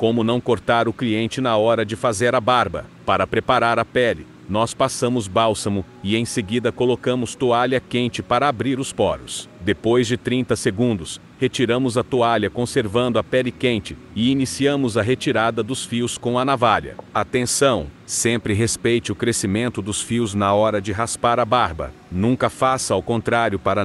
Como não cortar o cliente na hora de fazer a barba? Para preparar a pele, nós passamos bálsamo e em seguida colocamos toalha quente para abrir os poros. Depois de 30 segundos, retiramos a toalha conservando a pele quente e iniciamos a retirada dos fios com a navalha. Atenção! Sempre respeite o crescimento dos fios na hora de raspar a barba. Nunca faça ao contrário para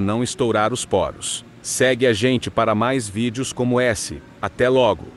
não estourar os poros. Segue a gente para mais vídeos como esse. Até logo!